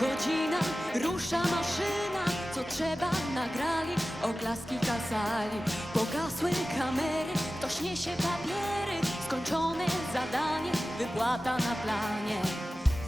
Godzina, rusza maszyna Co trzeba nagrali, oklaski kasali Pogasły kamery, ktoś niesie papiery. Skończone zadanie, wypłata na planie.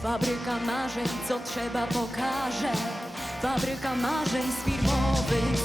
Fabryka marzeń, co trzeba pokaże. Fabryka marzeń z firmowych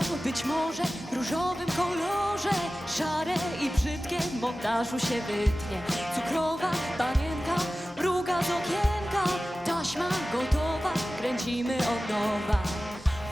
wszystko być może w różowym kolorze. Szare i brzydkie w montażu się wytnie. Cukrowa panienka mruga z okienka. Taśma gotowa, kręcimy od nowa.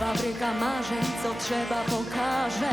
Fabryka marzeń, co trzeba pokaże.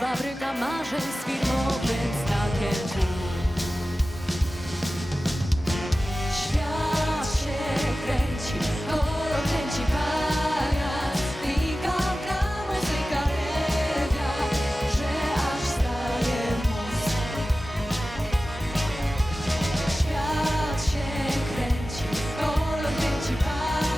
Fabryka marzeń z firmowym znakiem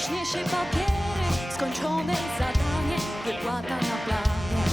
kamery, ktoś niesie papiery Skończone zadanie, wypłata na planie.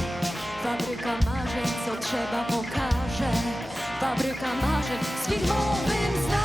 Fabryka marzeń, co trzeba pokaże. Fabryka marzeń z firmowym znakiem